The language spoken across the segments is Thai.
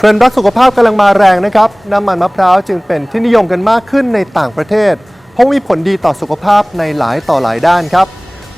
เทรนด์รักสุขภาพกำลังมาแรงนะครับน้ำมันมะพร้าวจึงเป็นที่นิยมกันมากขึ้นในต่างประเทศ เพราะมีผลดีต่อสุขภาพในหลายต่อหลายด้านครับ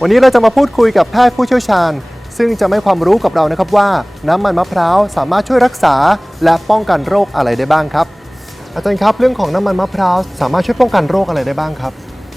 วันนี้เราจะมาพูดคุยกับแพทย์ผู้เชี่ยวชาญ ซึ่งจะให้ความรู้กับเรานะครับว่า น้ำมันมะพร้าวสามารถช่วยรักษา และป้องกันโรคอะไรได้บ้างครับ อาจารย์ครับเรื่องของน้ำมันมะพร้าวสามารถช่วยป้องกันโรคอะไรได้บ้างครับ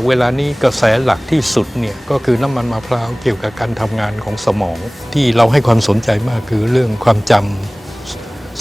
เวลานี้กระแสหลักที่สุดเนี่ยก็คือน้ำมันมะพร้าวเกี่ยวกับการทำงานของสมอง ที่เราให้ความสนใจมากคือเรื่องความจำ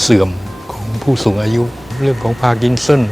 เสื่อมของผู้สูงอายุ เรื่องของพาร์กินสัน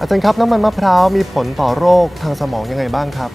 อาจารย์ครับน้ำมันมะพร้าวมีผลต่อโรคทางสมองยังไงบ้างครับ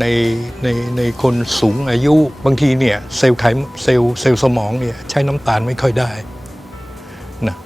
ในในในคนสูงอายุบางทีเนี่ยเซลล์ไขมเซลล์เซลล์สมองเนี่ยใช้น้ำตาลไม่ค่อยได้นะ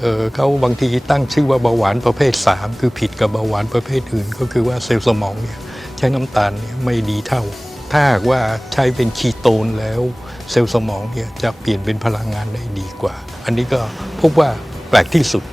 เออเขาบางทีตั้งชื่อว่าเบาหวานประเภท 3 คือผิดกับเบาหวานประเภทอื่น ก็คือว่าเซลล์สมองเนี่ยใช้น้ำตาลเนี่ยไม่ดีเท่า ถ้าหากว่าใช้เป็นคีโตนแล้วเซลล์สมองเนี่ยจะเปลี่ยนเป็นพลังงานได้ดีกว่า อันนี้ก็พบว่าแปลกที่สุด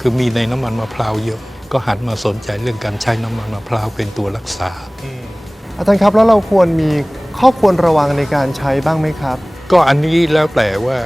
คือมีในน้ำมันมะพร้าวเยอะ ก็หันมาสนใจเรื่องการใช้น้ำมันมะพร้าวเป็นตัวรักษา อาจารย์ครับแล้วเราควรมีข้อควรระวังในการใช้บ้างไหมครับ ก็อันนี้แล้วแต่ว่า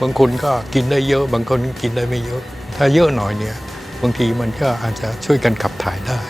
บางคนก็กินได้เยอะ บางคนกินได้ไม่เยอะ ถ้าเยอะหน่อยเนี่ยบางทีมันก็อาจจะช่วยกันขับถ่ายได้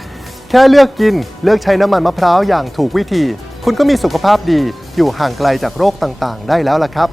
แค่เลือกกินเลือกใช้น้ำมันมะพร้าวอย่างถูกวิธี คุณก็มีสุขภาพดีอยู่ห่างไกลจากโรคต่างๆ ได้แล้วล่ะครับ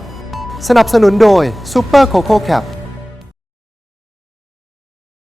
สนับสนุนโดย Super Coco Cap